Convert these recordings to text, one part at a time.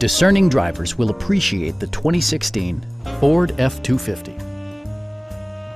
Discerning drivers will appreciate the 2016 Ford F-250.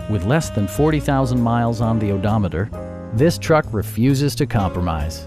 With less than 40,000 miles on the odometer, this truck refuses to compromise.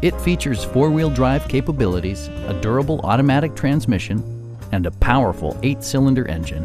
It features four-wheel drive capabilities, a durable automatic transmission, and a powerful eight-cylinder engine.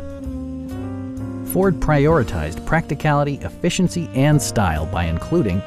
Ford prioritized practicality, efficiency, and style by including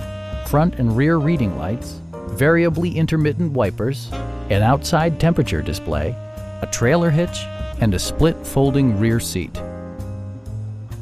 front and rear reading lights, variably intermittent wipers, an outside temperature display, a trailer hitch, and a split folding rear seat.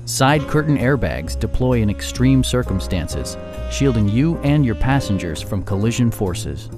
Side curtain airbags deploy in extreme circumstances, shielding you and your passengers from collision forces.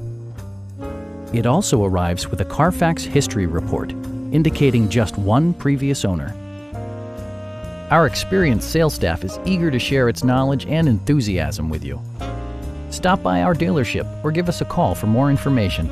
It also arrives with a Carfax history report, indicating just one previous owner. Our experienced sales staff is eager to share its knowledge and enthusiasm with you. Stop by our dealership or give us a call for more information.